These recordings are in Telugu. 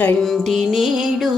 కంటి నేడు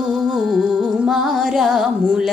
మారాముల.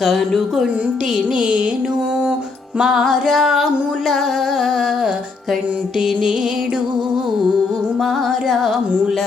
కనుగొంటి నేను మారాముల. కంటి నేడు మారాముల.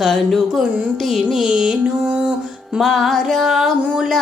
కనుగొంటి నేను మారాముల.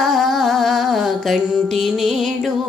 కంటి నేడు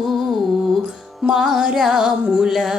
మారాముల.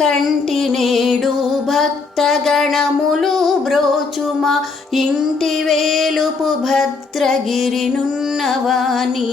కంటి నేడు భక్తగణములు బ్రోచుమా ఇంటి వేలుపు భద్రగిరి నున్నవాని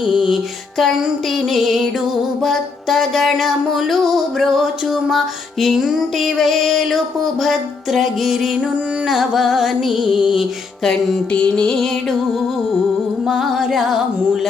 కంటి నేడు భక్తగణములు బ్రోచుమా ఇంటి వేలుపు భద్రగిరి నున్నవాణి కంటి నేడు మారాముల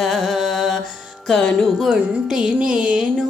కనుగొంటి నేను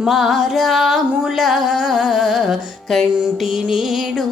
మారాముల కంటి నేడు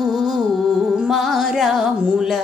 మారాముల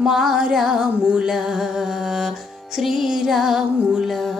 మారాముల శ్రీరాముల.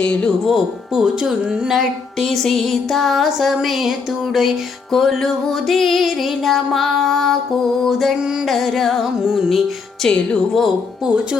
చెలువొప్పుచున్నట్టి సీతా సమేతుడై కొలువు దీరిన మా కోదండరాముని చెలువొప్పుచున్నట్టి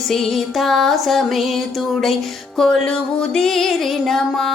సీతా సమేతుడై కొలువు దీరిన మా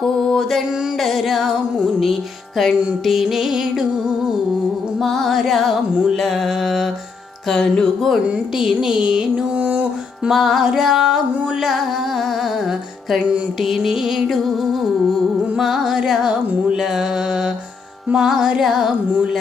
కోదండరాముని కంటి నేడు మారాముల కనుగొంటి నేను మారాముల కంటి నేడు మారాముల మారాముల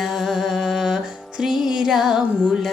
శ్రీరాముల.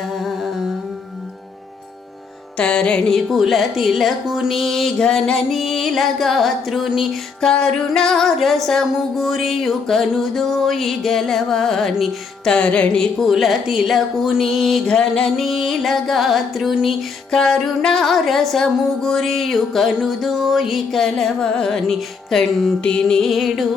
తరణి కుల తిలకుని ఘన నీలగాత్రుని కరుణారసము గురియు కనుదోయి గలవాని. తరణి కుల తిలకుని ఘన నీలగాత్రుని కరుణారసము గురియు కనుదోయి కలవాని కంటి నీడు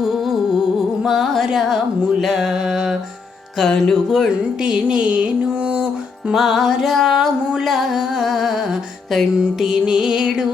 మారాముల కనుగొంటి నేను మారాముల కంటి నేడు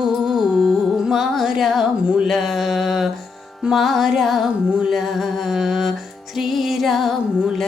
మారాముల మారాముల శ్రీరాముల.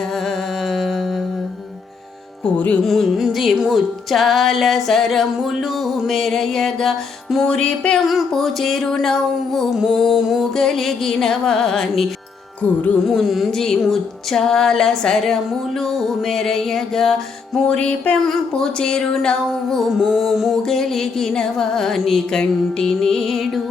కురుముంజి ముచ్చాల సరములు మెరయగా మురిపెంపు చిరునవ్వు మోము గలిగిన వాణి కురుముంజి ముచ్చాల సరములు మెరయగా మురిపెంపు చిరునవ్వు మోము గలిగిన వాని కంటి నీడు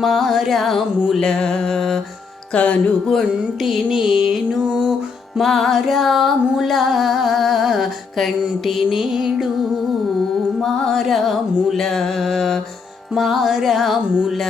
మారాముల కనుగొంటి నేను మారాముల కంటి నీడు మారాముల మారాముల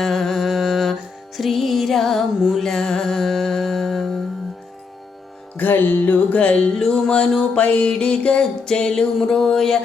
శ్రీరాముల. గల్లు గల్లు మను పైడి గజ్జలు మ్రోయ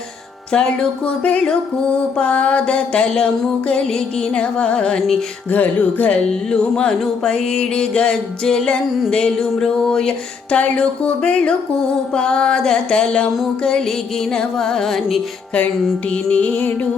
తళుకు బెళుకు పాద తలము కలిగిన వాణి. గలు గల్లు మను పైడి గజ్జలందెలు మ్రోయ తళుకు బెళుకు పాద తలము కలిగిన వాణి. కంటి నీడు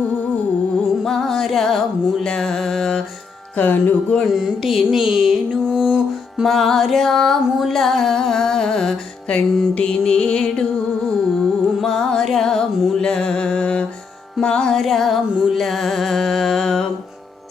మారాముల కనుగొంటి నేను మారాముల కంటి నేడు మారాముల మారాముల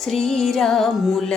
శ్రీరాముల.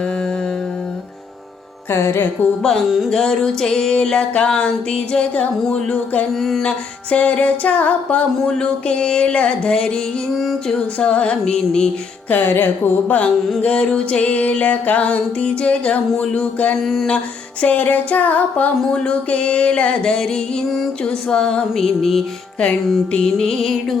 కరకు బంగరు చేల కాంతి జగములు కన్న శరచాపములు కేల ధరించు స్వామిని. కరకు బంగరు చేల కాంతి జగములు కన్న శరచాపములు కేల ధరించు స్వామిని. కంటి నీడు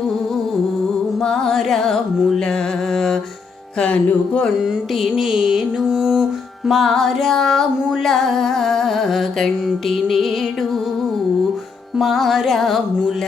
మారాముల కనుగొంటి నేను మారాముల కంటి నేడు మారాముల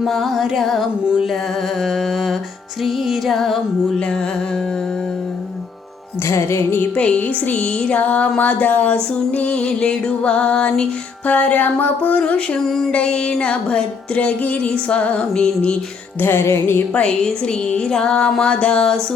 మారాముల శ్రీరాముల. ధరణిపై శ్రీరామదాసు నేలెడువాని పరమ పురుషుండైన భద్రగిరి స్వామిని ధరణిపై శ్రీరామదాసు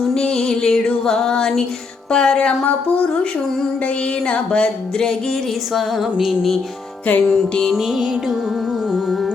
పరమ పురుషుండైన భద్రగిరి స్వామిని కంటి నేడు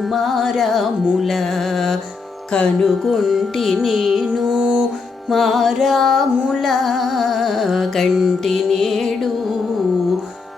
మారాముల. కనుకుంటి నేను మారాముల. కంటి నేడు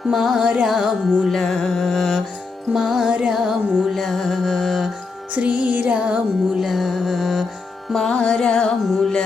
మారాముల. మారాముల. శ్రీరాముల. మారాముల.